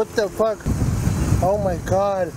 What the fuck? Oh my god.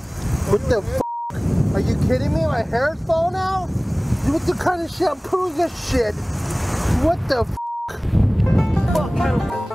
What the fuck? Are you kidding me? My hair's falling out? What the kind of shampoo is this shit? What the fuck?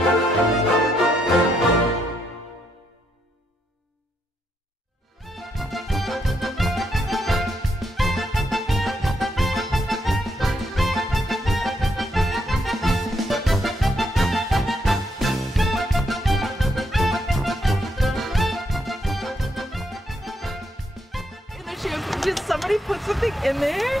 Did somebody put something in there?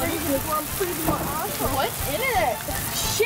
Are you gonna please my awesome? What's in it? Shit!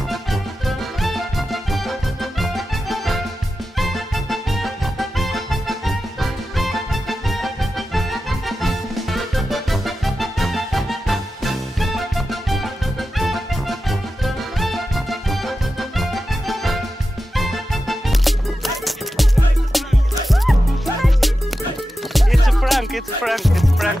Prank, it's prank, it's prank.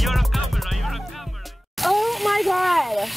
You're camera, you're camera. Oh my god.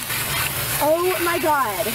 Oh my god.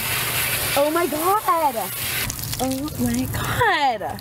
Oh my god. Oh my god.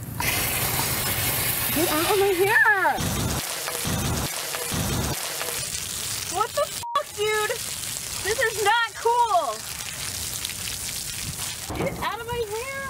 Get out of my hair. What the fuck, dude? This is not cool. Get out of my hair.